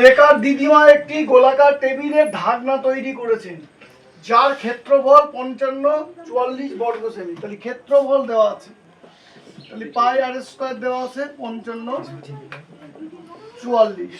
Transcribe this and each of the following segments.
রেখার দিদিমা একটি গোলাকার টেবিলের ঢাকনা তৈরি করেছেন, যার ক্ষেত্রফল পঞ্চান্ন চুয়াল্লিশ বর্গ সেমি। তাহলে ক্ষেত্রফল দেওয়া আছে। তাহলে পাই আর স্কোয়ার দেওয়া আছে পঞ্চান্ন চুয়াল্লিশ।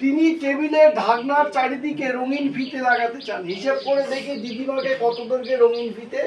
তিনি টেবিলের ঢাকনার চারিদিকে রঙিন ফিতে লাগাতে চান। হিসেব করে দেখি দিদিমাকে কত দৈর্ঘ্যে রঙিন ফিতে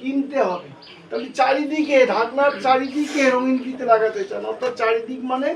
কিনতে হবে। তাহলে চারিদিকে, ঢাকনার চারিদিকে রঙিন ফিতে লাগাতে চান, অর্থাৎ চারিদিক মানে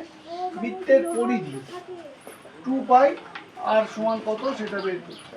বৃত্তের পরিধি। টু পাই আর সমান কত সেটা বের করতে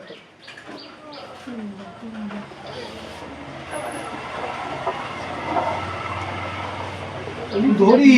ধরি।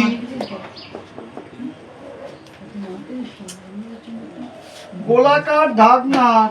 গোলাকার ঢাকনার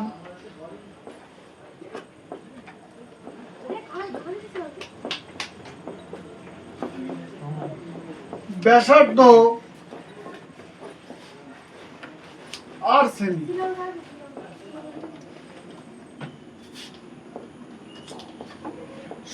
ব্যাসার্ধ আর সেমি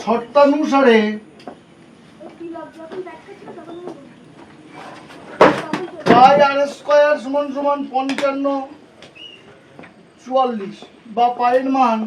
শর্তানুসারে পাই আর স্কোয়ার সমান সমান পঞ্চান্ন চুয়াল্লিশ বা পায়ের মান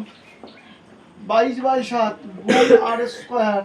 বাইশ বাই সাত আর স্কোয়ার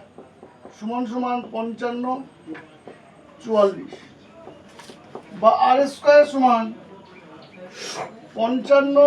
সমান সমান পঞ্চান্ন চুয়াল্লিশ বা আর স্কোয়ার সমান পঞ্চান্ন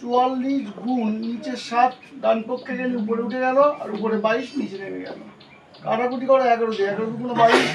চুয়াল্লিশ গুণ নিচে সাত, ডান পক্ষে গেলে উপরে উঠে গেল আর উপরে বাইশ, নিচে নেমে গেল। কাটাকুটি করো এগারো দিয়ে, এগারো দুগুলো বাইশ,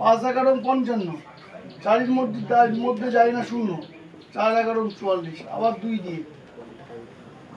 পাঁচ এগারো পঞ্চান্ন। চারির মধ্যে তার মধ্যে যায় না শূন্য, চার এগারো চুয়াল্লিশ, আবার দুই দিয়ে।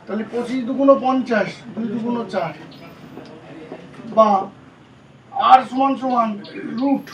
তাহলে পঁচিশ দুগুণো পঞ্চাশ, দুই দুগুণো চার। বা আর সমান সমান রুট।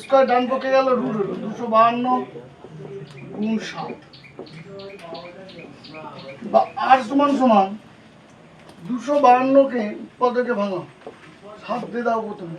স্কোয়ার ডান পক্ষে গেল রুট হলো দুশো বাহান্ন গুণ সাত। বা আর সমান সমান দুশো বাহান্নকে পদকে ভাঙা। সাত দিয়ে দাও প্রথমে।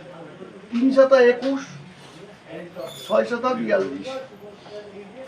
তিন সাতা একুশ, ছয় সাতা বিয়াল্লিশ।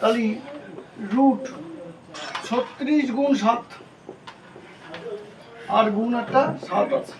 তাহলে রুট ছত্রিশ গুণ সাত। আর গুণ একটা সাত আছে।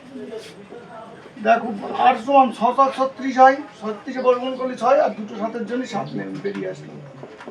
দেখো আট সমান ছ সাত ছত্রিশ হয়, ছত্রিশে বর্গমূল করলে ছয় আর দুটো সাতের জন্য সাত নেই, বেরিয়ে আসলো।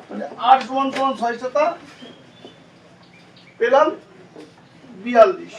তাহলে আট সমান সমান ছয় সাতা পেলাম বিয়াল্লিশ।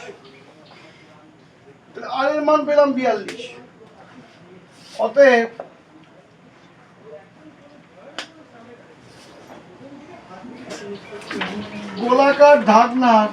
তাহলে মান পেলাম বিয়াল্লিশ। অতএব গোলাকার ঢাকনার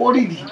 পরিধি।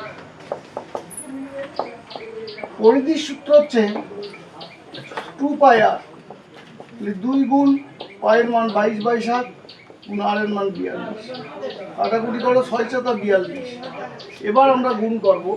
পরিধির সূত্র হচ্ছে টু পাই আর দুই গুণ পায়ের মান বাইশ বাই সাত গুণ আর এর মান বিয়াল্লিশ। কাটাকুটি করো ছয় চাতা বিয়াল্লিশ। এবার আমরা গুণ করব।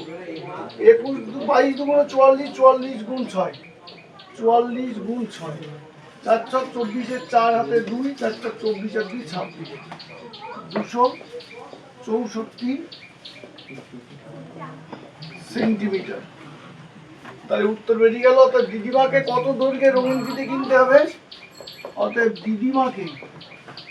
একুশ দু- বাইশ দুগুণ চুয়াল্লিশ চুয়াল্লিশ গুণ ছয়। চুয়াল্লিশ গুণ ছয়। চার ছক চব্বিশের চার হাতে দুই, চার ছক চব্বিশ আর দুই ছাব্বিশ। দুশো চৌষট্টি সেন্টিমিটার। তাই উত্তর বেরিয়ে গেল অর্থাৎ দিদিমাকে কত দৈর্ঘ্যে রঙিন ফিতে কিনতে হবে? অতএব দিদিমাকে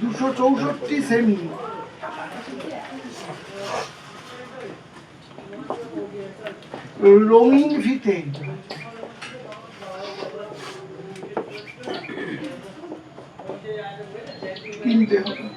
দুশো চৌষট্টি সেমি। রঙিন ফিতে কিনতে হবে।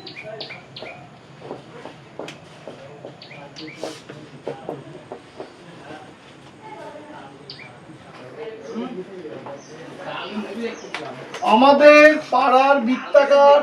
আমাদের পাড়ার বৃত্তাকার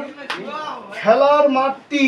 খেলার মাঠটি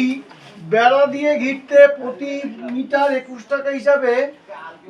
বেড়া দিয়ে ঘিরতে প্রতি মিটার একুশ টাকা হিসাবে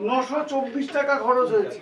নশো চব্বিশ টাকা খরচ হয়েছে।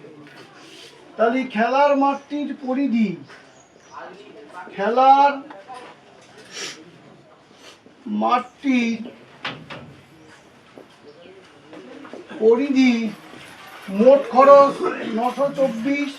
তাহলে খেলার মাঠটির পরিধি, খেলার মাঠটির পরিধি মোট খরচ নশো চব্বিশ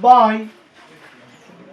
বাই।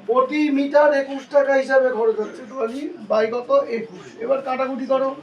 প্রতি মিটার একুশ টাকা হিসাবে খরচ হচ্ছে তাহলে বাই কত? একুশ। এবার কাটাকুটি করো।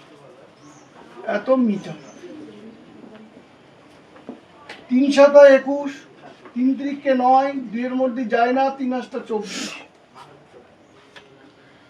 এত মিটার। তিন সাতা একুশ, তিন তিরিককে নয়, দুইয়ের মধ্যে যায় না, তিন আটটা চব্বিশ।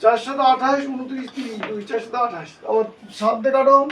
চার সাথে আঠাশ, উনত্রিশ তিরিশ, দুই, চার আঠাশ। আবার সাত কাটো।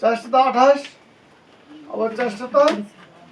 চার সাথে আঠাশ, আবার চার সাথে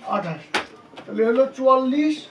আঠাশ। তাহলে হলো চুয়াল্লিশ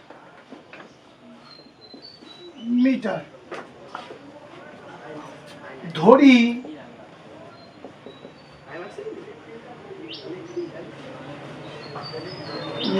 মিটার। ধরি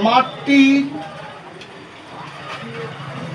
মাঠটির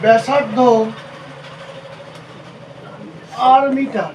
ব্যাসার্ধ আর মিটার।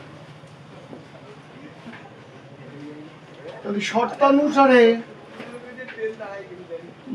তাহলে শর্তানুসারে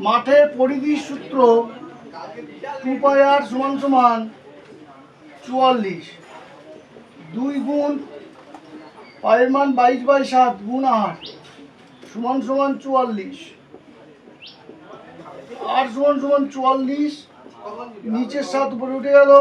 মাঠের পরিধির সূত্র আর সমান সমান চুয়াল্লিশ। দুই গুণ পায়ের মান বাইশ বাই সাত, গুণ আট। সমান সমান চুয়াল্লিশ। আট সমান সমান চুয়াল্লিশ, নিচের সাত উপরে উঠে গেল।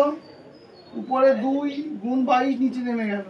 উপরে দুই গুণ বাইশ, নিচে নেমে গেল।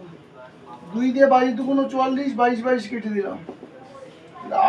দুই দিয়ে বাইশ দুগুণ চুয়াল্লিশ, বাইশ বাইশ কেটে দিলাম।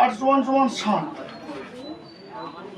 আট সমান সমান সাত।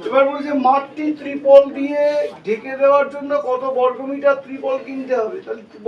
এবার বলছে, মাঠটি ত্রিপল দিয়ে ঢেকে দেওয়ার জন্য কত বর্গমিটার ত্রিপল কিনতে হবে?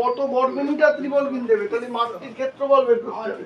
কত বর্গমিটার ত্রিপল কিনতে হবে? তাহলে মাঠটির ক্ষেত্রফল বের করতে হবে।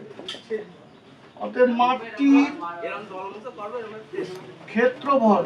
অতএব মাঠটির ক্ষেত্রফল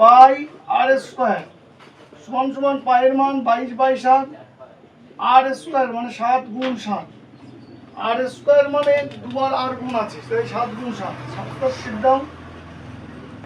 পাই আর স্কোয়ার সমান সমান পায়ের মান বাইশ বাই সাত আর স্কোয়ার মানে সাত গুণ সাত। আর স্কোয়ার মানে দুবার আর গুণ আছে, তাই সাত গুণ সাত। সাতটা সিদ্ধাম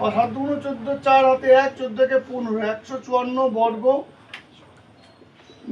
আর সাত গুণ চোদ্দ, চার হাতে এক চোদ্দোকে পনেরো, একশো চুয়ান্ন বর্গ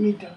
মিটার।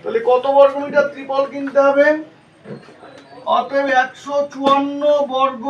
তাহলে কত বর্গ মিটার ত্রিপল কিনতে হবে? অতএব একশো চুয়ান্ন বর্গ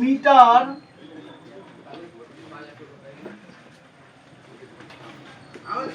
মিটার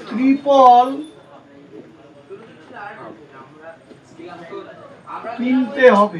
ত্রিপল কিনতে হবে।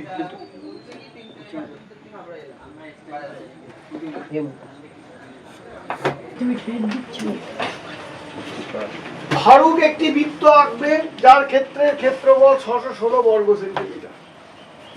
ফারুক একটি বৃত্ত আঁকবে যার ক্ষেত্রে ক্ষেত্রফল ছশো ষোলো বর্গ সেন্টিমিটার।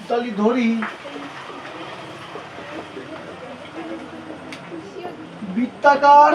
তাহলে ধরি বৃত্তাকার।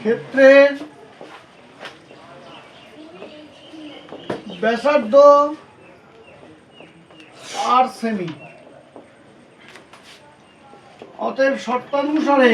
ক্ষেত্রের ব্যাসার্ধ আর সেমি। অতএব শর্তানুসারে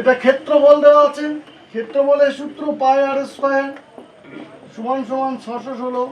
এটা ক্ষেত্রফল দেওয়া আছে। ক্ষেত্রফলের সূত্র পাই আর স্কোয়ার সমান সমান ছশো ষোলো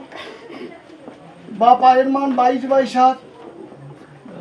বা পায়ের মান বাইশ বাই সাত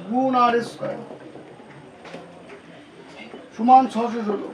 গুণ আর স্কোয়ার সমান ছশো ষোলো।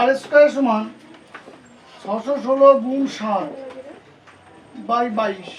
আর স্কোয়ার সমান ছশো ষোলো গুণ সাত বাই বাইশ।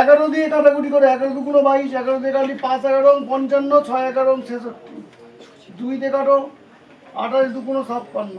এগারো দিয়ে কাটাকুটি করে, এগারো দুগুলো বাইশ, এগারো দিয়ে কাটি পাঁচ এগারো, পঞ্চান্ন, ছয় এগারো, ছেষট্টি। দুই দিয়ে কাটো, আঠাশ দুগুলো ছাপ্পান্ন।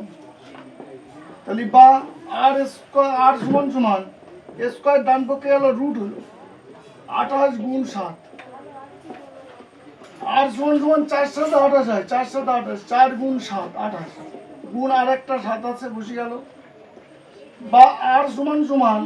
তাহলে বা আর স্কোয়ার, আর সমান সমান, স্কোয়ার ডান পক্ষে গেল রুট হলো আঠাশ গুণ সাত। আর সমান সমান চার সাথে আঠাশ হয়, চার সাথে আঠাশ, চার গুণ সাত, আঠাশ। গুণ আর একটা সাত আছে, বসে গেল। বা আর সমান সমান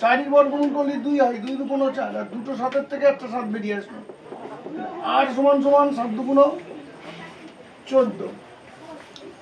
চারি বর্গমূল করলে দুই হয়, দুই দুগুণ চার, আর দুটো সাতের থেকে একটা সাত বেরিয়ে আসলো। আর সমান সমান সাত দুগুণ চোদ্দ।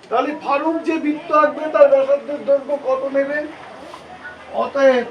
তাহলে ফারুক যে বৃত্ত আঁকবে, তার ব্যাসার্ধের দৈর্ঘ্য কত নেবে? অতএব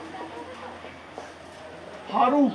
ফারুক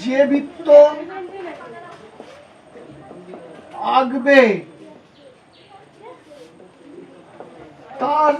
যে বৃত্ত আঁকবে তার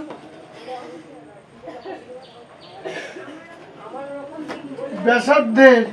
ব্যাসার্ধের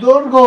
দৈর্ঘ্য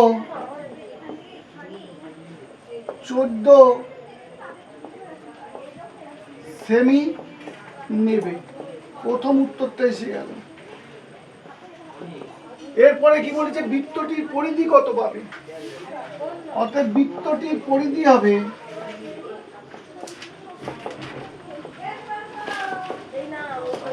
চোদ্দ সেমি নেবে। প্রথম উত্তরটা এসে গেল। এরপরে কি বলেছে? বৃত্তটির পরিধি কত পাবে? অতএব বৃত্তটির পরিধি হবে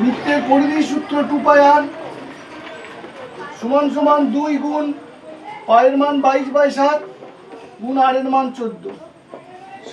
বৃত্তের পরিধি সূত্র টু পাই আর সমান সমান দুই গুণ পায়ের মান বাইশ বাই সাত গুণ আর এর মান চোদ্দ।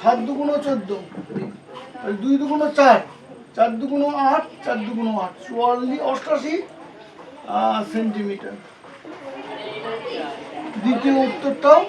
সাত দুগুণো চোদ্দ। দুই দুগুণো চার। চার দুগুণো আট, চার দুগুণো আট। চুয়াল্লিশ, অষ্টাশি সেন্টিমিটার। দ্বিতীয় উত্তরটাও